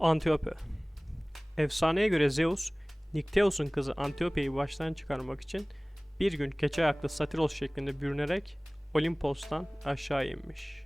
Antiope Efsaneye göre Zeus, Nikteos'un kızı Antiope'yi baştan çıkarmak için bir gün keçi ayaklı Satiros şeklinde bürünerek Olimpos'tan aşağı inmiş.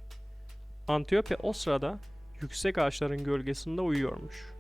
Antiope o sırada yüksek ağaçların gölgesinde uyuyormuş.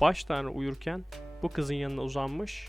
Baş tanrı uyurken bu kızın yanına uzanmış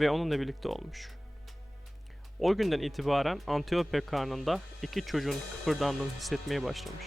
ve onunla birlikte olmuş. O günden itibaren Antiope karnında iki çocuğun kıpırdandığını hissetmeye başlamış.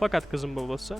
Fakat kızın babası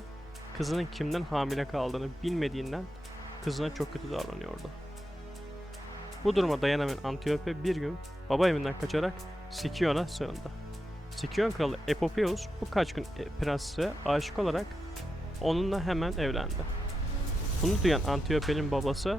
kızının kimden hamile kaldığını bilmediğinden kızına çok kötü davranıyordu. Bu duruma dayanamayan Antiope bir gün baba evinden kaçarak Sikion'a sığındı. Sikion kralı Epopeus bu kaç gün e- prense aşık olarak onunla hemen evlendi. Bunu duyan Antiope'nin babası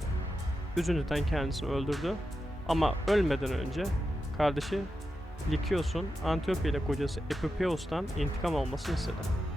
üzüntüden kendisini öldürdü ama ölmeden önce kardeşi Likios'un Antiope ile kocası Epopeus'tan intikam almasını istedi.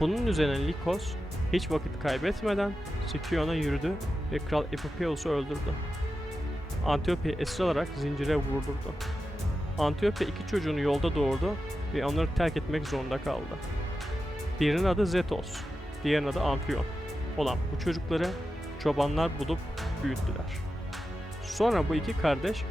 Bunun üzerine Likos hiç vakit kaybetmeden Sikion'a yürüdü ve Kral Epopeus'u öldürdü. Antiope'yi esir alarak zincire vurdurdu. Antiope iki çocuğunu yolda doğurdu ve onları terk etmek zorunda kaldı. Birinin adı Zetos, diğerinin adı Amphion olan bu çocukları çobanlar bulup büyüttüler. Sonra bu iki kardeş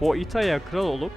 Boitaya kral olup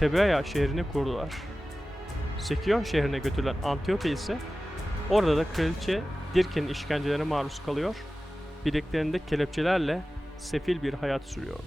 Tebeaya şehrini kurdular. Sikion şehrine götürülen Antiope ise orada da kraliçe Dirke'nin işkencelerine maruz kalıyor, bileklerinde kelepçelerle sefil bir hayat sürüyordu.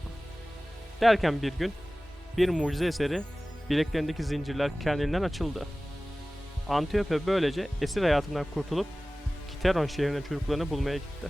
Derken bir gün bir mucize eseri bileklerindeki zincirler kendinden açıldı. Antiope böylece esir hayatından kurtulup Kiteron şehrine çocuklarını bulmaya gitti.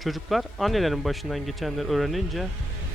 Çocuklar annelerin başından geçenleri öğrenince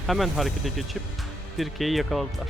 hemen harekete geçip Dirke'yi yakaladılar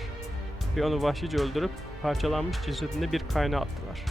ve onu vahşice öldürüp parçalanmış cesedini bir kaynağa attılar.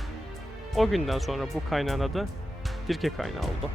O günden sonra bu kaynağın adı Dirke kaynağı oldu.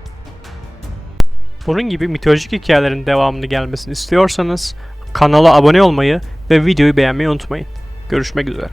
Bunun gibi mitolojik hikayelerin devamını gelmesini istiyorsanız kanala abone olmayı ve videoyu beğenmeyi unutmayın. Görüşmek üzere.